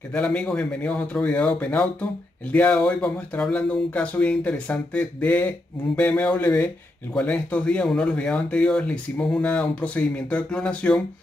¿Qué tal amigos? Bienvenidos a otro video de Open Auto. El día de hoy vamos a estar hablando de un caso bien interesante de un BMW, el cual en estos días, en uno de los videos anteriores, le hicimos un procedimiento de clonación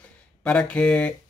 para que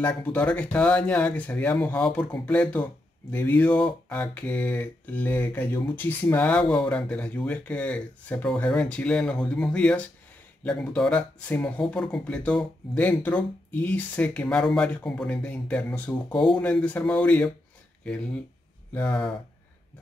la computadora que estaba dañada, que se había mojado por completo debido a que le cayó muchísima agua durante las lluvias que se produjeron en Chile en los últimos días, la computadora se mojó por completo dentro y se quemaron varios componentes internos. Se buscó una en desarmaduría, que es la,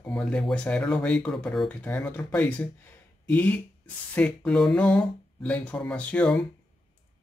como el de de los vehículos, pero los que están en otros países, y se clonó la información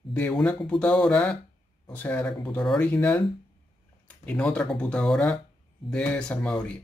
de una computadora, o sea, de la computadora original, en otra computadora de desarmaduría.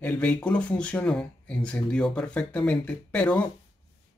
El vehículo funcionó, encendió perfectamente, pero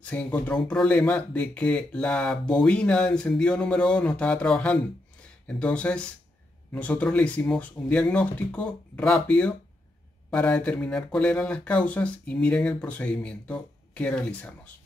se encontró un problema de que la bobina de encendido número 2 no estaba trabajando. Entonces, nosotros le hicimos un diagnóstico rápido para determinar cuáles eran las causas y miren el procedimiento que realizamos.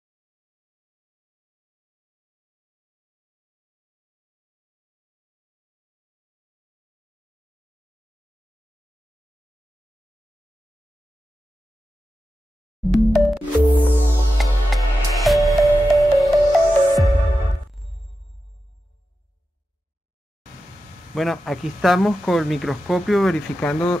Bueno, aquí estamos con el microscopio verificando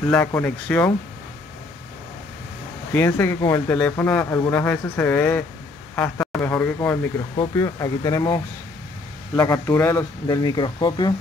la conexión. Fíjense que con el teléfono algunas veces se ve hasta mejor que con el microscopio. Aquí tenemos la captura del microscopio.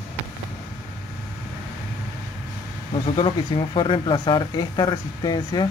Nosotros lo que hicimos fue reemplazar esta resistencia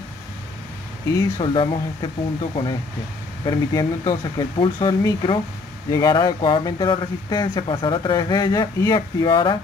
y soldamos este punto con este, permitiendo entonces que el pulso del micro llegara adecuadamente a la resistencia, pasara a través de ella y activara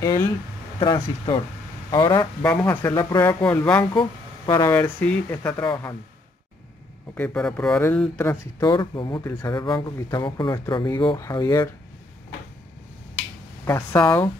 el transistor. Ahora vamos a hacer la prueba con el banco para ver si está trabajando. Ok, para probar el transistor vamos a utilizar el banco. Aquí estamos con nuestro amigo Javier Casado,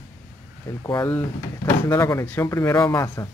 el cual está haciendo la conexión primero a masa.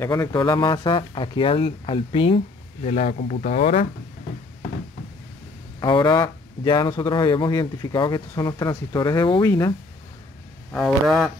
Ya conectó la masa aquí al, al pin de la computadora. Ahora ya nosotros habíamos identificado que estos son los transistores de bobina ahora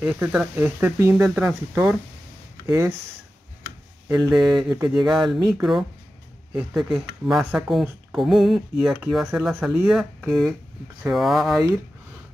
este, este pin del transistor es el, de, el que llega al micro este que es masa común y aquí va a ser la salida que se va a ir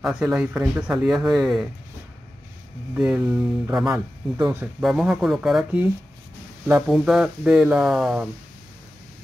hacia las diferentes salidas de del ramal entonces vamos a colocar aquí la punta de la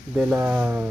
de la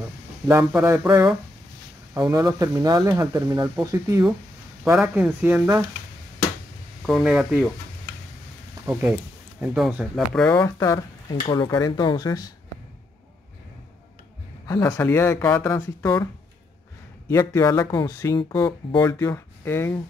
lámpara de prueba a uno de los terminales, al terminal positivo, para que encienda con negativo. Ok, entonces la prueba va a estar en colocar entonces a la salida de cada transistor y activarla con 5 voltios en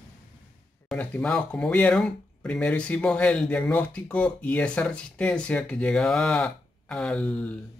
Bueno, estimados, como vieron, primero hicimos el diagnóstico y esa resistencia que llegaba al,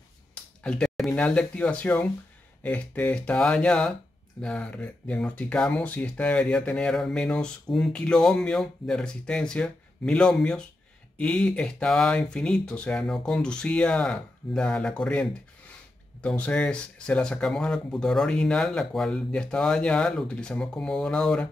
terminal de activación este, estaba dañada. La diagnosticamos y esta debería tener al menos un kilo ohmio de resistencia, mil ohmios, y estaba infinito, o sea, no conducía la, la corriente. Entonces se la sacamos a la computadora original, la cual ya estaba dañada, lo utilizamos como donadora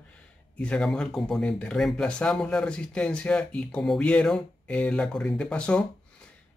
y sacamos el componente. Reemplazamos la resistencia y como vieron, eh, la corriente pasó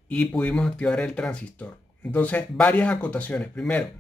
y pudimos activar el transistor. Entonces, varias acotaciones. Primero,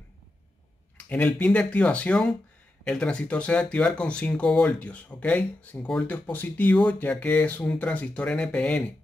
en el pin de activación, el transistor se debe activar con 5 voltios, ¿ok? 5 voltios positivo, ya que es un transistor NPN.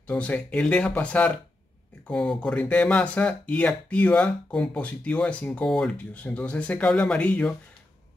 Entonces, él deja pasar con corriente de masa y activa con positivo de 5 voltios. Entonces, ese cable amarillo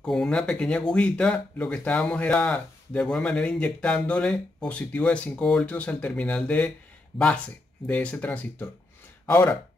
con una pequeña agujita, lo que estábamos era de alguna manera inyectándole positivo de 5 voltios al terminal de base de ese transistor. Ahora,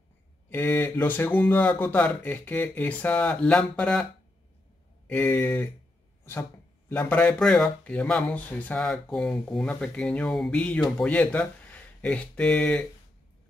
eh, lo segundo a acotar es que esa lámpara, eh, lámpara de prueba que llamamos, esa con, una pequeño bombillo, ampolleta, este,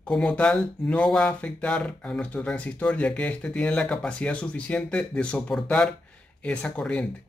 como tal no va a afectar a nuestro transistor ya que este tiene la capacidad suficiente de soportar esa corriente.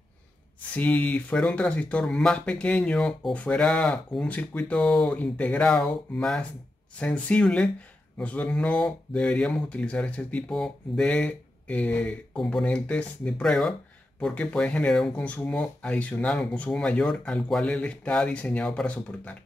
Si fuera un transistor más pequeño o fuera un circuito integrado más sensible, nosotros no deberíamos utilizar este tipo de eh, componentes de prueba porque puede generar un consumo adicional, un consumo mayor al cual él está diseñado para soportar.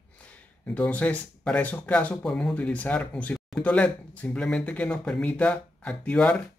Entonces, para esos casos podemos utilizar un circuito LED, simplemente que nos permita activar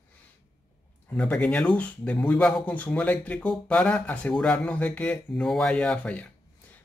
una pequeña luz de muy bajo consumo eléctrico para asegurarnos de que no vaya a fallar.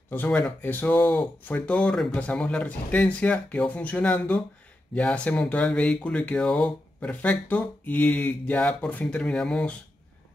Entonces bueno, eso fue todo, reemplazamos la resistencia, quedó funcionando, ya se montó el vehículo y quedó perfecto y ya por fin terminamos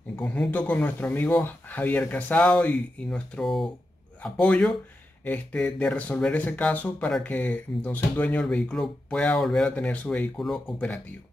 en conjunto con nuestro amigo Javier Casado y, nuestro apoyo este, de resolver ese caso para que entonces el dueño del vehículo pueda volver a tener su vehículo operativo.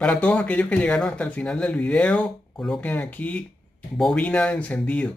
Para todos aquellos que llegaron hasta el final del video, coloquen aquí bobina de encendido.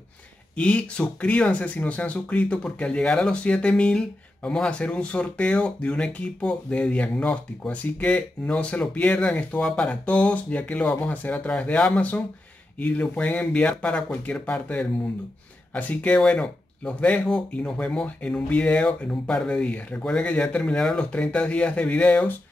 Y suscríbanse si no se han suscrito porque al llegar a los 7000 vamos a hacer un sorteo de un equipo de diagnóstico. Así que no se lo pierdan, esto va para todos ya que lo vamos a hacer a través de Amazon y lo pueden enviar para cualquier parte del mundo. Así que bueno, los dejo y nos vemos en un video en un par de días. Recuerden que ya terminaron los 30 días de videos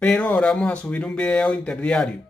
pero ahora vamos a subir un video interdiario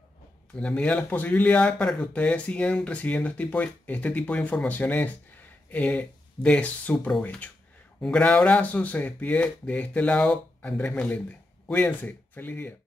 en la medida de las posibilidades para que ustedes sigan recibiendo este tipo de, este informaciones eh, de su provecho. Un gran abrazo, se despide de este lado Andrés Meléndez. Cuídense, feliz día.